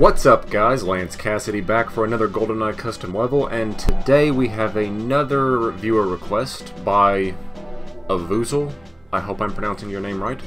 What's up guys, Lance Cassidy back for another GoldenEye custom level, and today we have another viewer request by Avuzel. I hope I'm pronouncing your name right.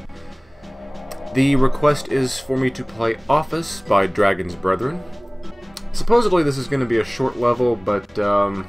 The request is for me to play Office by Dragonsbrethren. Supposedly this is going to be a short level, but um,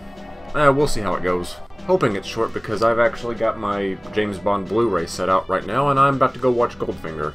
eh, we'll see how it goes. Hoping it's short because I've actually got my James Bond Blu-ray set out right now, and I'm about to go watch Goldfinger.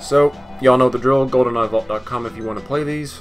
So, y'all know the drill, goldeneyevault.com if you want to play these.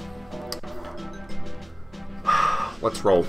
Let's roll.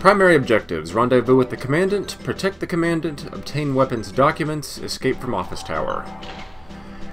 Primary objectives. Rendezvous with the Commandant, protect the Commandant, obtain weapons documents, escape from Office Tower.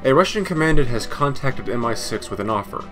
A Russian Commandant has contacted MI6 with an offer.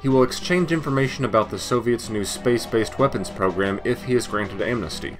He will exchange information about the Soviets' new space-based weapons program if he is granted amnesty.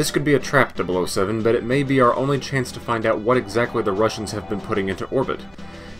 This could be a trap, 007, but it may be our only chance to find out what exactly the Russians have been putting into orbit.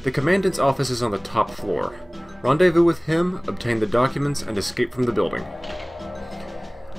The Commandant's office is on the top floor. Rendezvous with him, obtain the documents, and escape from the building.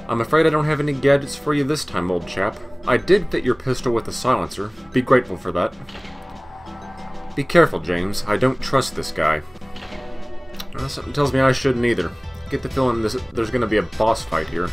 I'm afraid I don't have any gadgets for you this time, old chap. I did fit your pistol with a silencer. Be grateful for that. Be careful, James. I don't trust this guy. Well, something tells me I shouldn't either. Get the feeling this, there's going to be a boss fight here.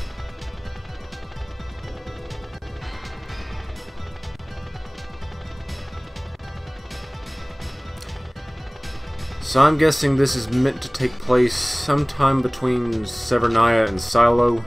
So I'm guessing this is meant to take place sometime between Severnaya and Silo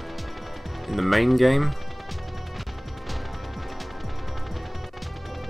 in the main game.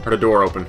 Heard a door open.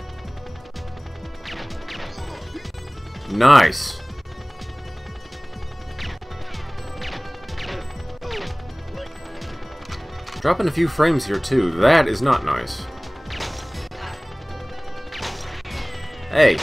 Nice. Dropping a few frames here too. That is not nice. Hey,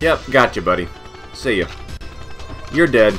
Yep, gotcha, buddy. See ya. You're dead.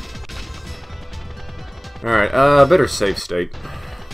Alright, uh, better safe state.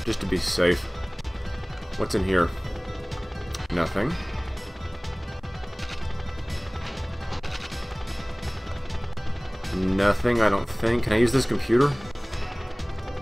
Just to be safe. What's in here? Nothing. Nothing, I don't think. Can I use this computer?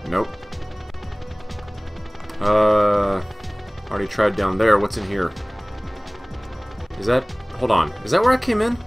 Nope. Uh, already tried down there. What's in here? Is that... Hold on. Is that where I came in?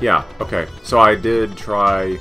Yeah, okay. So I did try...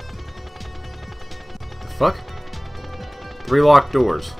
The fuck? Three locked doors.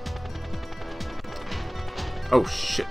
Oh, shit.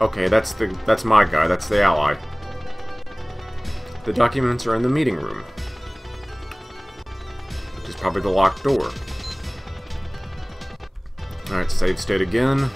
Okay, that's the that's my guy. That's the ally. The documents are in the meeting room. Which is probably the locked door. Alright, save state again.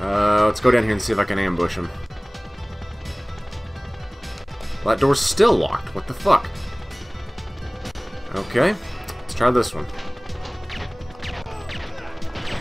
Uh, let's go down here and see if I can ambush him. That door's still locked. What the fuck? Okay. Let's try this one.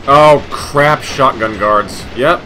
Oh, crap. Shotgun guards. Yep.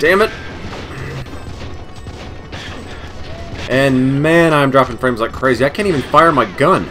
Damn it. And man, I'm dropping frames like crazy. I can't even fire my gun.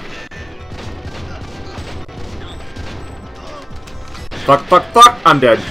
Fuck, fuck, fuck! I'm dead.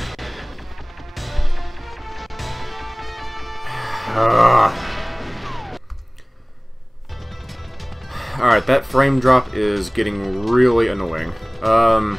Alright, that frame drop is getting really annoying. Um,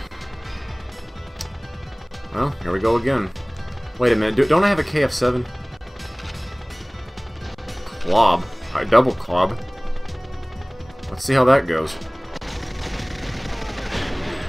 well, here we go again. Wait a minute, do, don't I have a KF-7? Klobb. I double klobb. Let's see how that goes.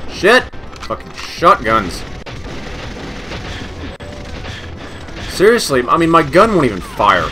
Shit! Fucking shotguns. Seriously, I mean, my gun won't even fire.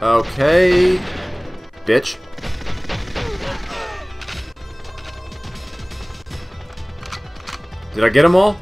Okay. Bitch. Did I get them all?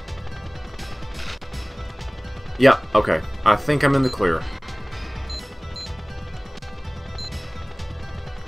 Yeah, okay. I think I'm in the clear.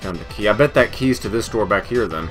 Found the key. I bet that key's to this door back here, then.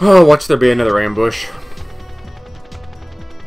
Oh, watch there be another ambush.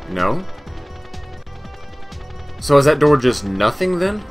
No? So is that door just nothing, then?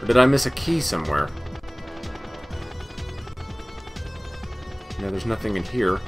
Or did I miss a key somewhere? No, there's nothing in here.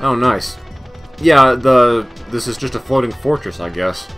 Oh, nice. Yeah, the this is just a floating fortress, I guess.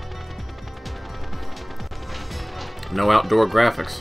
No outdoor graphics.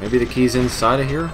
Maybe the key's inside of here?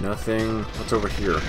Nothing. What's over here?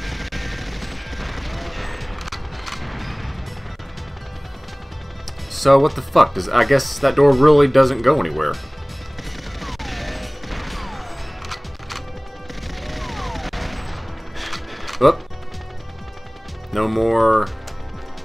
So what the fuck? Does I guess that door really doesn't go anywhere. Oop. No more...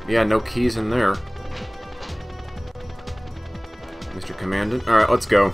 Yeah, no keys in there. Mr. Commandant. Alright, let's go.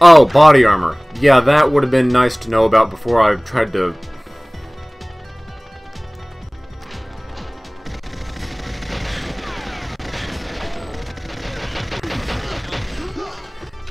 Oh, body armor. Yeah, that would have been nice to know about before I tried to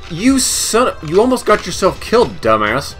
You son You almost got yourself killed, dumbass.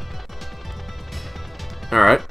Alright.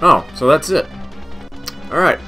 Oh, so that's it. Alright.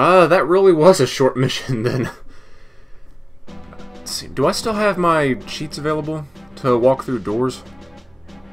Uh, that really was a short mission then. See, do I still have my cheats available to walk through doors?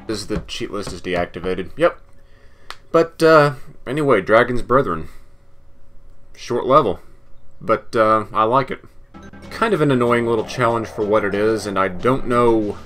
Is the cheat list is deactivated? Yep. But, uh, anyway, Dragonsbrethren. Short level but uh, I like it. Kind of an annoying little challenge for what it is, and I don't know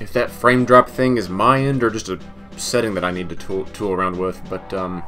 if that frame drop thing is my end or just a setting that I need to tool, tool around with, but um,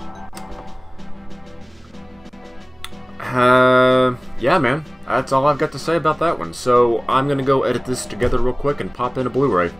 uh, yeah, man, that's all I've got to say about that one. So I'm going to go edit this together real quick and pop in a Blu-ray.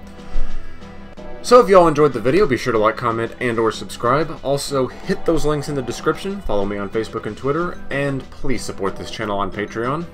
So if y'all enjoyed the video, be sure to like, comment, and or subscribe. Also, hit those links in the description, follow me on Facebook and Twitter, and please support this channel on Patreon.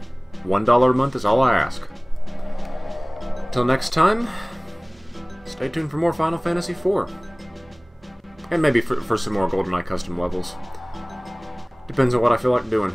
$1 a month is all I ask. Till next time, stay tuned for more Final Fantasy IV. And maybe for, for some more GoldenEye custom levels. Depends on what I feel like doing.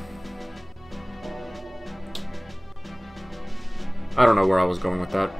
I don't know where I was going with that.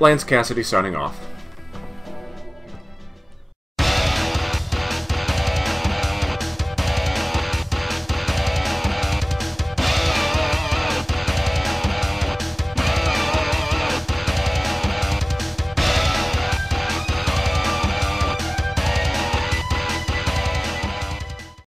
Lance Cassidy signing off.